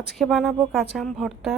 আজকে বানাবো কাঁচা আম ভর্তা।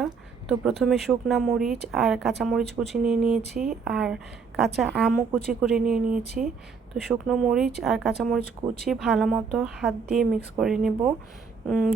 তো প্রথমে শুকনা মরিচ আর কাঁচা মরিচ কুচি নিয়ে নিয়েছি আর কাঁচা আমও কুচি করে নিয়ে নিয়েছি। তো শুকনো মরিচ আর কাঁচা মরিচ কুচি ভালো মতো হাত দিয়ে মিক্স করে নেব।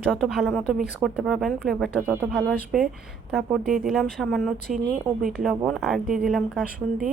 যত ভালো মতো মিক্স করতে পারবেন ফ্লেভারটা তত ভালো আসবে। তারপর দিয়ে দিলাম সামান্য চিনি ও বিট লবণ আর দিয়ে দিলাম কাসুন্দি।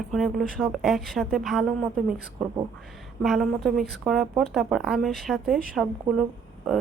এখন এগুলো সব একসাথে ভালো মতো মিক্স করব। ভালো মতো মিক্স করার পর তারপর আমের সাথে সবগুলো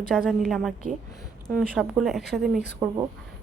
যা যা নিলাম আর কি সবগুলো একসাথে মিক্স করব।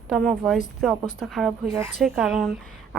তো আমার ভয়েস দিতে অবস্থা খারাপ হয়ে যাচ্ছে, কারণ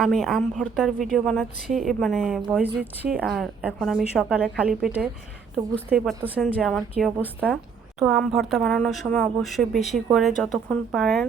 আমি আম ভর্তার ভিডিও বানাচ্ছি মানে ভয়েস দিচ্ছি, আর এখন আমি সকালে খালি পেটে, তো বুঝতেই পারতেছেন যে আমার কি অবস্থা। তো আম ভর্তা বানানোর সময় অবশ্যই বেশি করে যতক্ষণ পারেন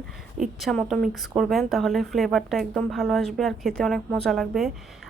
ইচ্ছা মতো মিক্স করবেন তাহলে ফ্লেভারটা একদম ভালো আসবে আর খেতে অনেক মজা লাগবে।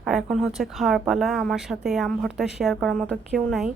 আর এখন হচ্ছে খাওয়ার পালা আমার সাথে আম ভর্তা শেয়ার করার মতো কেউ নাই।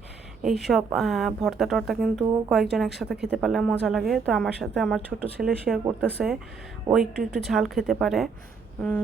এইসব আহ, ভর্তা টর্তা কিন্তু কয়েকজন একসাথে খেতে পারলে মজা লাগে। তো আমার সাথে আমার ছোট ছেলে শেয়ার করতেছে ও একটু একটু ঝাল খেতে পারে।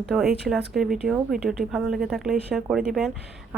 তো এই ছিল আজকের ভিডিও ভিডিওটি ভালো লেগে থাকলে শেয়ার করে দিবেন।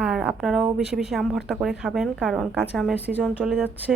আর আপনারাও বেশি বেশি আম ভর্তা করে খাবেন কারণ কাঁচা আমের সিজন চলে যাচ্ছে।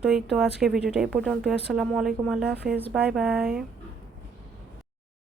তো এই তো আজকে ভিডিওটা এই পর্যন্ত আসসালামু আলাইকুম আল্লাহ হাফেজ বাই বাই।